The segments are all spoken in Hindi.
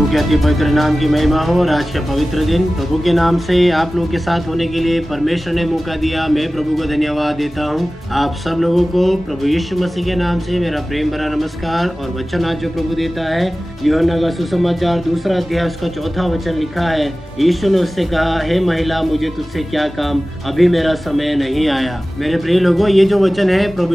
प्रभु के अति पवित्र नाम की महिमा हो और आज का पवित्र दिन। प्रभु के नाम से आप लोग के साथ होने के लिए परमेश्वर ने मौका दिया। मैं प्रभु को धन्यवाद देता हूँ। आप सब लोगों को प्रभु यीशु मसीह के नाम से मेरा प्रेम भरा नमस्कार और वचन आज जो प्रभु देता है योना का सुसमाचार दूसरा अध्याय उसका चौथा वचन लिखा है। यीशु ने उससे कहा, हे महिला, मुझे तुझसे क्या काम? अभी मेरा समय नहीं आया। मेरे प्रिय लोगों, ये जो वचन है, प्रभु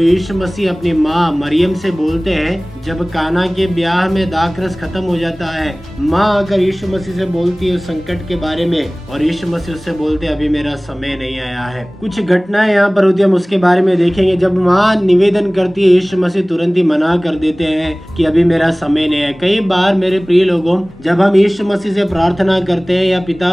यीशु मसीह अपनी माँ मरियम से बोलते हैं, जब काना के ब्याह में दाखरस खत्म हो जाता है माँ आकर यीशु मसीह से बोलती है संकट के बारे में और यीशु मसीह उससे बोलते अभी मेरा समय नहीं आया है। कुछ घटनाएँ यहाँ पर होती है, हम उसके बारे में देखेंगे। जब माँ निवेदन करती है, यीशु मसीह तुरंत ही मना कर देते हैं कि अभी मेरा समय नहीं है कई बार मेरे प्रिय लोगों, जब हम यीशु मसीह से प्रार्थना करते हैं या पिता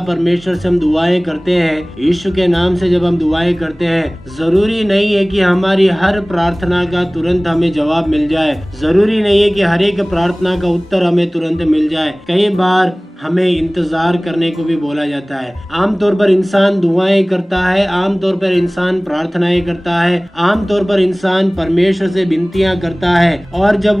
परमेश्वर से हम दुआएँ करते हैं, यीशु के नाम से जब हम दुआएँ करते हैं, ज़रूरी नहीं है कि हमारी हर प्रार्थना का तुरंत हमें जवाब मिल जाए। ज़रूरी नहीं है कि हर एक प्रार्थना का उत्तर हमें तुरंत मिल जाए। कई बार हमें इंतज़ार करने को भी बोला जाता है। आमतौर पर इंसान दुआएँ करता है, आमतौर पर इंसान प्रार्थनाएँ करता है, आमतौर पर इंसान परमेश्वर से विनतियाँ करता है और जब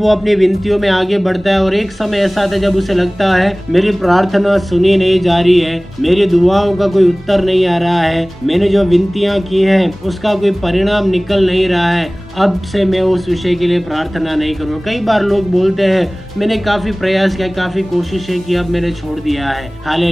वो अपनी विनतियों में आगे बढ़ता है और एक समय ऐसा आता है जब उसे लगता है, मेरी प्रार्थना सुनी नहीं जा रही है, मेरी दुआओं का कोई उत्तर नहीं आ रहा है, मैंने जो विनतियाँ की हैं, उसका कोई परिणाम निकल नहीं रहा है। अब से मैं उस विषय के लिए प्रार्थना नहीं करूँगा। कई बार लोग बोलते हैं, मैंने काफ़ी प्रयास किया, काफ़ी कोशिशें की, अब मैंने छोड़ दिया है। हाले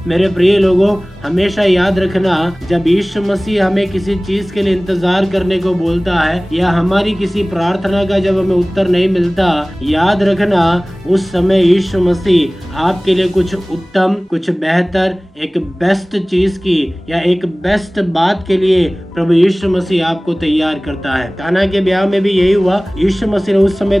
मेरे प्रिय लोगों, हमेशा याद रखना, जब यीशु मसीह हमें किसी चीज़ के लिए इंतज़ार करने को बोलता है, या हमारी किसी प्रार्थना का जब हमें उत्तर नहीं मिलता, याद रखना, उस समय यीशु मसीह आपके लिए कुछ उत्तम, कुछ बेहतर, एक बेस्ट चीज़ की, या एक बेस्ट बात के लिए प्रभु यीशु मसीह आपको तैयार करता है। काना के ब्याह में भी यही हुआ। यीशु मसीह ने उस समय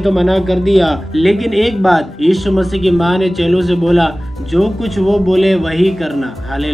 तो मना कर दिया, लेकिन एक बात, यीशु मसीह की माँ ने चेलों से बोला जो कुछ वो बोले वही करना। हाल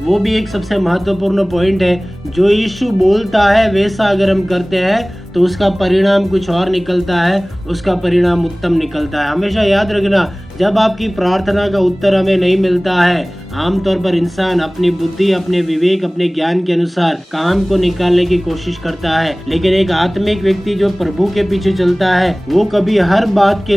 वो भी एक सबसे महत्वपूर्ण पॉइंट है। जो यीशु बोलता है वैसा अगर हम करते हैं। तो उसका परिणाम कुछ और निकलता है, उसका परिणाम उत्तम निकलता है। हमेशा याद रखना, जब आपकी प्रार्थना का उत्तर हमें नहीं मिलता है, आमतौर पर इंसान अपनी बुद्धि, अपने विवेक, अपने ज्ञान के अनुसार काम को निकालने की कोशिश करता है। लेकिन एक आत्मिक व्यक्ति जो प्रभु के पीछे चलता है, वो कभी हर बात के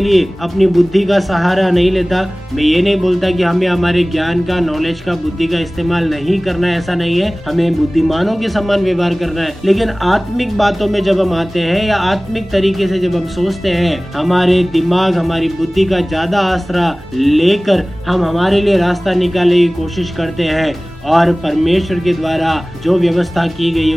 लिए अपनी बुद्धि का सहारा नहीं लेता। मैं ये नहीं बोलता कि हमें हमारे ज्ञान का नॉलेज का, बुद्धि का इस्तेमाल नहीं करना है ऐसा नहीं है। हमें बुद्धिमानों के समान व्यवहार करना है। लेकिन आत्मिक बातों में जब हम आते हैं या आत्मिक तरीके से जब हम सोचते हैं, हमारे दिमाग, हमारी बुद्धि का ज़्यादा आसरा लेकर हम हमारे लिए रास्ता निकालने की कोशिश करते हैं और परमेश्वर के द्वारा जो व्यवस्था की गई है,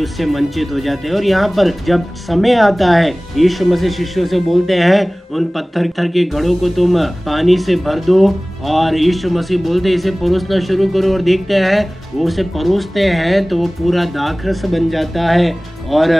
उससे वंचित हो जाते हैं। और यहाँ पर जब समय आता है, यीशु मसीह शिष्यों से बोलते हैं, उन पत्थर के घड़ों को तुम पानी से भर दो। और यीशु मसीह बोलते इसे परोसना शुरू करो। और देखते हैं, वो उसे परोसते हैं तो वो पूरा दाखरस बन जाता है। और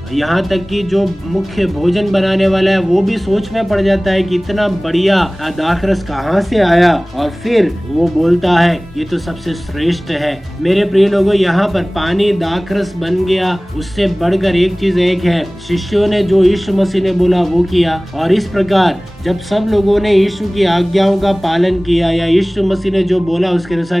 यहाँ तक कि जो मुख्य भोजन बनाने वाला है, वो भी सोच में पड़ जाता है कि इतना बढ़िया दाखरस कहाँ से आया। और फिर वो बोलता है, ये तो सबसे श्रेष्ठ है। मेरे प्रिय लोगों, यहाँ पर पानी दाखरस बन गया। उससे बढ़कर एक चीज़ एक है। शिष्यों ने जो यीशु मसीह ने बोला, वो किया। और इस प्रकार, जब सब लोगों ने यीशु की आज्ञाओं का पालन किया या यीशु मसीह ने जो बोला, उसके अनुसार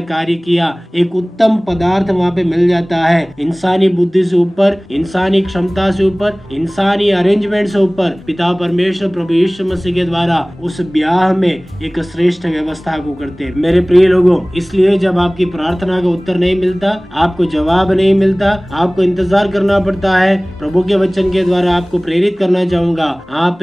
कार्य किया, एक उत्तम पदार्थ वहाँ पे मिल जाता है। इंसानी बुद्धि से ऊपर, इंसानी क्षमता से ऊपर, इंसानी अरेंजमेंट से ऊपर। पिता परमेश्वर प्रभु यीशु मसीह के द्वारा उस ब्याह में एक श्रेष्ठ व्यवस्था को करते मेरे प्रिय लोगों, इसलिए जब आपकी प्रार्थना का उत्तर नहीं मिलता, आपको जवाब नहीं मिलता, आपको इंतज़ार करना पड़ता है। प्रभु के वचन के द्वारा आपको प्रेरित करना चाहूँगा। आप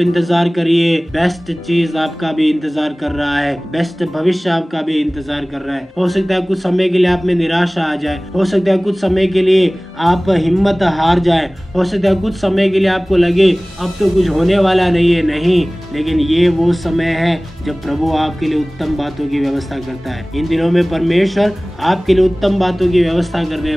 इंतज़ार करिए बेस्ट चीज़ आपका भी इंतज़ार कर रहा है बेस्ट भविष्य आपका भी इंतज़ार कर रहा है। हो सकता है कुछ समय के लिए आप में निराशा आ जाए, हो सकता है कुछ समय के लिए आप हिम्मत हार जाए, हो सकता है कुछ समय के लिए आपको लगे, अब तो कुछ होने वाला नहीं है, नहीं, लेकिन ये वो समय है जब प्रभु आपके लिए उत्तम बातों की व्यवस्था करता है। इन दिनों में परमेश्वर आपके लिए उत्तम बातों की व्यवस्था कर करने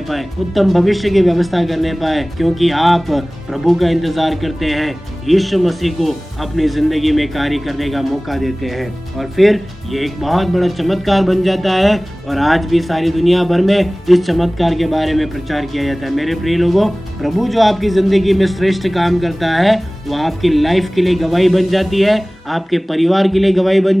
पाए, उत्तम भविष्य की व्यवस्था कर ले पाए, क्योंकि आप प्रभु का इंतज़ार करते हैं। यीशु मसीह को अपनी ज़िंदगी में कार्य करने का मौका देते हैं। और फिर ये एक बहुत बड़ा चमत्कार बन जाता है और आज भी सारी दुनिया भर में इस चमत्कार के बारे में प्रचार किया जाता है। मेरे प्रिय लोगों, प्रभु जो आपकी ज़िंदगी में श्रेष्ठ काम करता है, वो आपकी लाइफ के लिए गवाही बन जाती है, आपके परिवार के लिए गवाही बन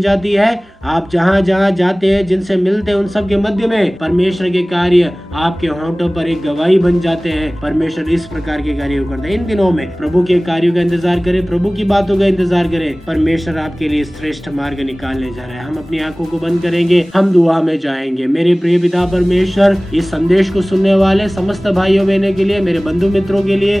जाती है। आप जहाँ जहाँ जाते हैं, जिनसे मिलते हैं, उन सब के मध्य में परमेश्वर के कार्य आपके होंठों पर एक गवाही बन जाते हैं। परमेश्वर इस प्रकार के कार्य करते हैं। इन दिनों में प्रभु के कार्यों का इंतज़ार करें, प्रभु की बातों का इंतज़ार करें। परमेश्वर आपके लिए श्रेष्ठ मार्ग निकालने जा रहे हैं। हम अपनी आँखों को बंद करेंगे, हम दुआ में जाएँगे। मेरे प्रिय पिता परमेश्वर, इस संदेश को सुनने वाले समस्त भाइयों बहनों के लिए, मेरे बंधु मित्रों के लिए,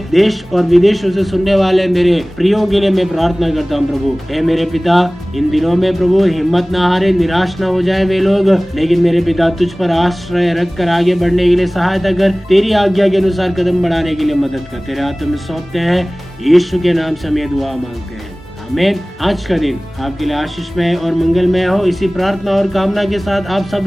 देश और विदेशों से सुनने वाले मेरे प्रियो के लिए मैं प्रार्थना करता हूँ, प्रभु। हे मेरे पिता, इन दिनों में प्रभु हिम्मत न हारे, निराश न हो जाए वे लोग, लेकिन मेरे पिता, तुझ पर आश्रय रख कर आगे बढ़ने के लिए सहायता कर, तेरी आज्ञा के अनुसार कदम बढ़ाने के लिए मदद कर। तेरे हाथों में सौंपते हैं यीशु के नाम से हम दुआ मांगते हैं। आमेन। आज का दिन आपके लिए आशीषमय और मंगलमय हो। इसी प्रार्थना और कामना के साथ आप सब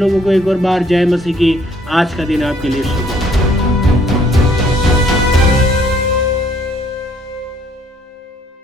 लोगों को एक और बार जय मसीह की। आज का दिन आपके लिए शुभ